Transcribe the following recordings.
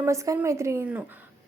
नमस्कार मैत्रिणींनो.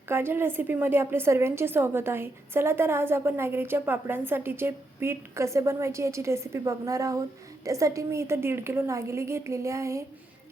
काजल रेसिपीमध्ये आपले सर्वांचे स्वागत आहे. चला तर आज आपण नागरीच्या पापडांसाठीचे पीठ कसे बनवायचे याची रेसिपी बघणार आहोत. त्यासाठी मी इथं दीड किलो नागिली घेतलेली आहे.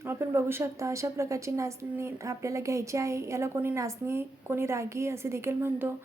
आपण बघू शकता अशा प्रकारची नाचणी आपल्याला घ्यायची आहे. याला कोणी नाचणी कोणी रागी असे देखील म्हणतो.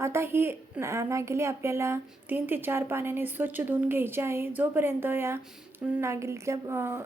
आता ही ना नागिली आपल्याला तीन ते चार पाण्याने स्वच्छ धुवून घ्यायची आहे. जोपर्यंत या नागिलीच्या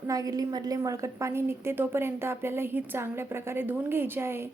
नागिलीमधले मळकट पाणी निघते तोपर्यंत आपल्याला ही चांगल्या प्रकारे धुवून घ्यायची आहे.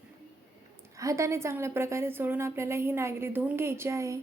हाताने चांगल्या प्रकारे चोळून आपल्याला ही नागिली धुवून घ्यायची आहे.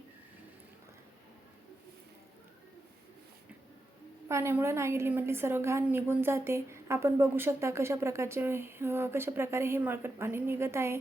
पाण्यामुळे नागिलीमधली सर्व घाण निघून जाते. आपण बघू शकता कशा प्रकारचे कशा प्रकारे हे मळकट पाणी निघत आहे.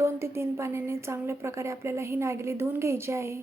दोन ते तीन पाण्याने चांगल्या प्रकारे आपल्याला ही नागली धुवून घ्यायची आहे.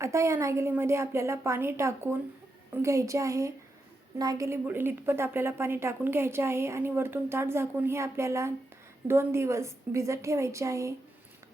आता या नागेलीमध्ये आपल्याला पाणी टाकून घ्यायचे आहे. नागेली बुडेल इतपत आपल्याला पाणी टाकून घ्यायचे आहे आणि वरतून ताट झाकून हे आपल्याला दोन दिवस भिजत ठेवायचे आहे.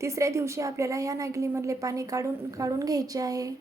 तिसऱ्या दिवशी आपल्याला ह्या नागलीमधले पाणी काढून काढून घ्यायचे आहे.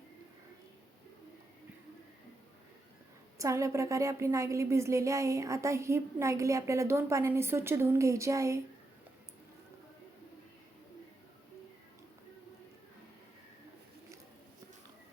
चांगल्या प्रकारे आपली नागली भिजलेली आहे. आता ही नागली आपल्याला दोन पाण्याने स्वच्छ धुवून घ्यायची आहे.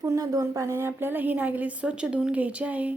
पुन्हा दोन पाण्याने आपल्याला ही नागली स्वच्छ धुवून घ्यायची आहे.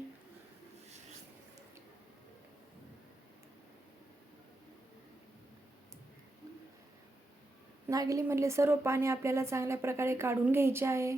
नागलीमधले सर्व पाणी आपल्याला चांगल्या प्रकारे काढून घ्यायचे आहे.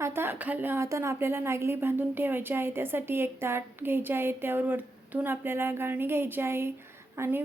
आता खाल आता ना आपल्याला नागली बांधून ठेवायची आहे. त्यासाठी एक ताट घ्यायचे आहे. त्यावर वरतून आपल्याला गाळणी घ्यायची आहे. आणि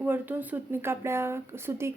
वरतून सुत कपडा सुती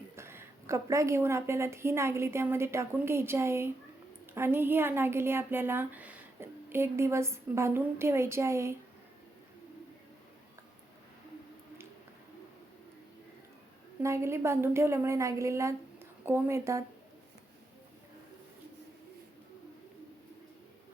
कपडा घेऊन आपल्याला ही नागली त्यामध्ये टाकून घ्यायची आहे. आणि ही नागली आपल्याला एक दिवस बांधून ठेवायची आहे. नागिली बांधून ठेवल्यामुळे नागिलीला कोंब येतात.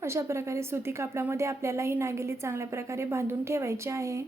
अशा प्रकारे सुती कापडामध्ये आपल्याला ही नागिली चांगल्या प्रकारे बांधून ठेवायची आहे.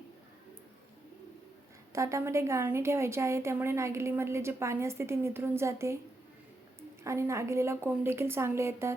ताटामध्ये गाळणी ठेवायची आहे त्यामुळे नागिलीमधले जे पाणी असते ते नितरून जाते आणि नागिलीला कोंब देखील चांगले येतात.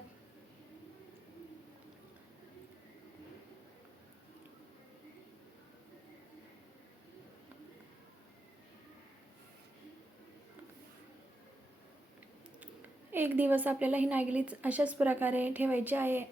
एक दिवस आपल्याला ही नागिलीच अशाच प्रकारे ठेवायची आहे.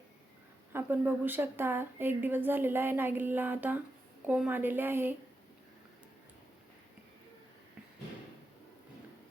आपण बघू शकता एक दिवस झालेला आहे नागिलीला. आता कोंब आलेले आहे.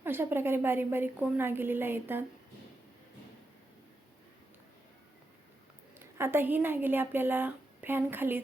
अशा प्रकारे बारीक बारीक कोंब नागेलीला येतात. आता ही नागेली आपल्याला फॅन खाली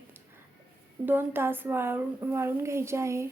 दोन तास वाळून वाळून घ्यायची आहे.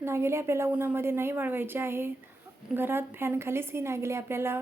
नागेली आपल्याला उन्हामध्ये नाही वाळवायची आहे. घरात फॅन खालीच ही नागेली आपल्याला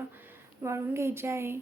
वाळून घ्यायची आहे.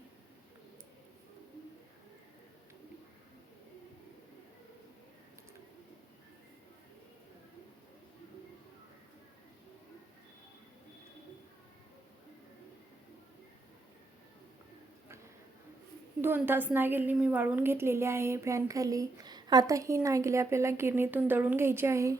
दोन तास नागेली मी वाळून घेतलेली आहे फॅनखाली आता ही नागेली आपल्याला गिरणीतून दळून घ्यायची आहे.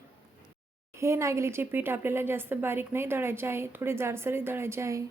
हे नागलीचे पीठ आपल्याला जास्त बारीक नाही दळायचे आहे थोडे जाडसरी दळायचे आहे.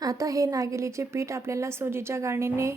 आता हे नागेलीचे पीठ आपल्याला सोजीच्या गाणीने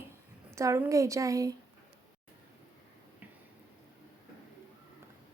चाळून घ्यायचे आहे.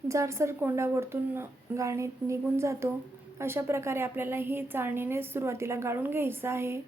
जाडसर कोंडावरतून गाणीत गाळणीत निघून जातो. अशा प्रकारे आपल्याला ही चाळणीने सुरुवातीला गाळून घ्यायचं आहे.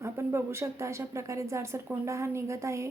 आपण बघू शकता अशा प्रकारे जाडसर कोंडा हा निघत आहे.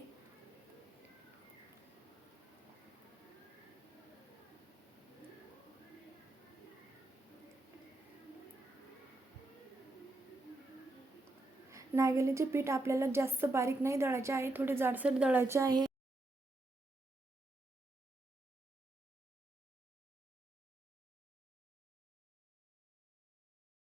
नागेलीचे पीठ आपल्याला जास्त बारीक नाही दळायचे आहे थोडे जाडसर दळायचे आहे.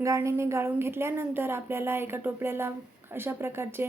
गाळणीने गाळून घेतल्यानंतर आपल्याला एका टोपल्याला अशा प्रकारचे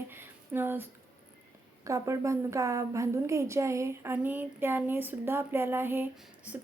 कापड बांध का बांधून घ्यायचे आहे आणि त्याने सुद्धा आपल्याला हे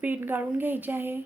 पीठ गाळून घ्यायचे आहे.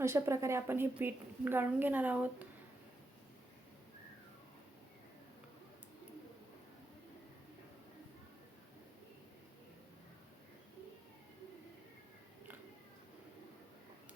अशा प्रकारे आपण हे पीठ गाळून घेणार आहोत.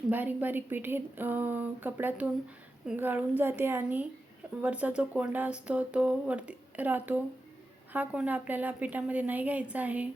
बारीक बारीक पीठ हे कपड्यातून गाळून जाते आणि वरचा जो कोंडा असतो तो वरती राहतो. हा कोंडा आपल्याला पिठामध्ये नाही घ्यायचा आहे.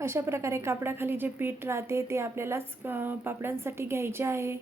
अशा प्रकारे कापडाखाली जे पीठ राहते ते आपल्यालाच पापडांसाठी घ्यायचे आहे.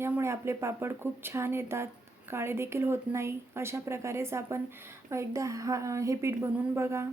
यामुळे आपले पापड खूप छान येतात. काळे देखील होत नाही. अशा प्रकारेच आपण एकदा हा हे पीठ बनवून बघा.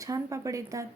छान पापड येतात.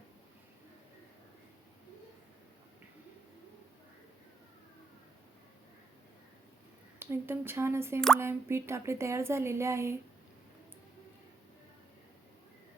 एकदम छान असे मुलायम पीठ आपले तयार झालेले आहे.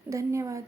धन्यवाद.